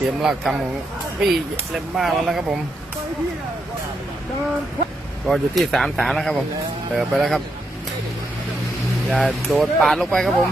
เตรียมลากทำของพี่เล่มบ้าแล้วนะครับผม ก็อยู่ที่สามสามนะครับผม เติบไปแล้วครับ อย่าโดดปาดลงไปครับผม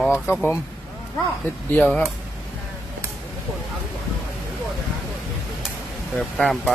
ออกครับผมนิดเดียวครับเติบข้ามไป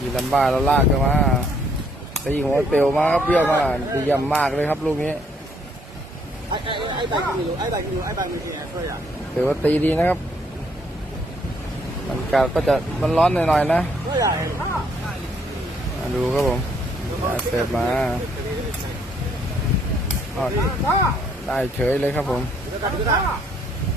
ยีลำบ้าแล้วลากเข้ามา ตีหัวเตียวมาครับเบี้ยวมาดีเยี่ยมมากเลยครับลูกนี้ไอ้ไอ้ไอ้ใบกินอยู่ไอ้ใบกินอยู่ไอ้ใบมันเสียช่วยอะถือว่าตีดีนะครับ มันกัดก็จะมันร้อนหน่อยๆนะช่วยอะมาดูครับผมเสิร์ฟมาได้เฉยเลยครับผม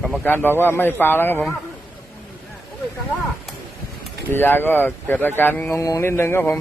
กรรมการบอกว่าไม่ฟาวแล้วครับผมปิยาก็เกิดอาการงงๆนิดนึงครับผม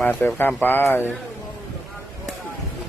มาเติมข้ามไป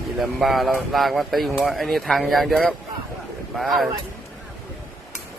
ยีแลมบ้าแล้วลากมาตีหัวไอ้นี่ทางอย่างเดียวครับมา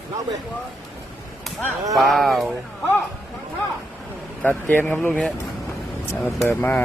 เราไปฟาวตัดเจนครับลูกนี้เราเติมมา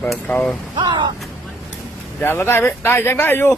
เปิดเขาอย่าเราได้ไหมได้ยังได้อยู่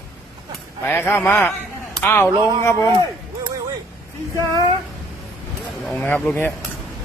แปะข้ามมา อ้าวลงครับผมลงนะครับลูกนี้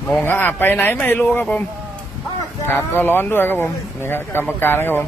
งงครับอะไปไหนไม่รู้ครับผม ขาดก็ร้อนด้วยครับผมนี่ครับกรรมการนะครับผม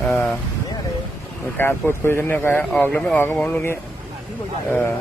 เอ่อมีการพูดคุยกันเนี่ยกันออกหรือไม่ออกครับผมลูกนี้เออ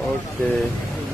โอเค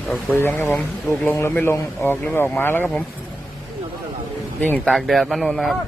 ก็คุยกันครับผม ลูกลงหรือไม่ลงออกหรือไม่ออกมาแล้วครับผมวิ่งตากแดดมาโน่นนะครับ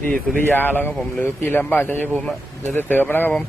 ที่สุริยาแล้วครับผมหรือพี่แรมบ้าชัยภูมิจะได้เติมาแล้วครับผม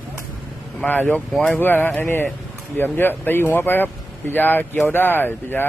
มายกหัวให้เพื่อนนะไอ้นี่เหลี่ยมเยอะตีหัวไปครับปิยาเกี่ยวได้ปิยา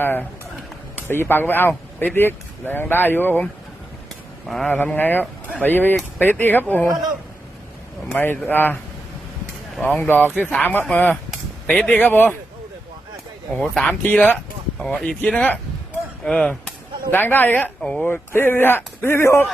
ตีปากไปเอาติดอีก แต่ยังได้อยู่ครับผม มาทำไงครับตีไปอีกติดอีกครับโอ้โหไม่อะสองดอกที่สามครับเออติดอีกครับผมโอ้โหสามทีแล้วโอ้อีกทีนึงฮะเออยังได้อีกฮะโอ้โหทีที่ฮะทีที่หก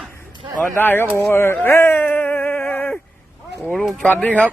อ๋อได้ครับโอ้โหเอ้โอ้โหลูกช็อตนี้ครับ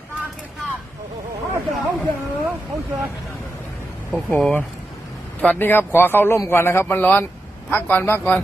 โอ้โหช็อตนี้ครับขอเข้าร่มก่อนนะครับ มันร้อนพักก่อนพักก่อน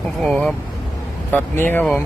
โอ้โหครับช็อตนี้ครับผม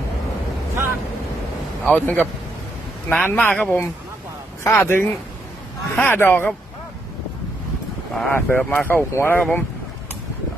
เอาถึงกับนานมากครับผม ค่าถึงห้าดอกครับมาเสิร์ฟมาเข้าหัวแล้วครับผม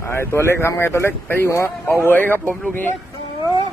ไอตัวเล็กทำไงตัวเล็กตีหัวเอาเว้ยครับผมลูกนี้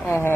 โอ้โห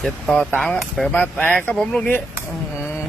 เจ็ดต่อสามครับเสิร์ฟมาแตกครับผมลูกนี้อื้อหือ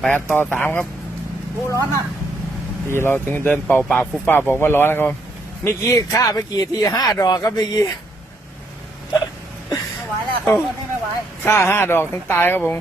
แปดต่อสามครับโอ้ร้อนอะที่เราถึงเดินเป่าปากฟุบฟ้าบอกว่าร้อนนะครับเมื่อกี้ฆ่าไปกี่ทีห้าดอกครับเมื่อกี้ ไม่ไหวแล้วสองคนนี้ไม่ไหว ฆ่าห้าดอกทั้งตายครับผม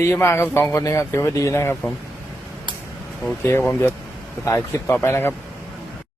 ดีมากครับสองคนนี้ครับถือว่าดีนะครับผม โอเคครับผมเดี๋ยวจะถ่ายคลิปต่อไปนะครับ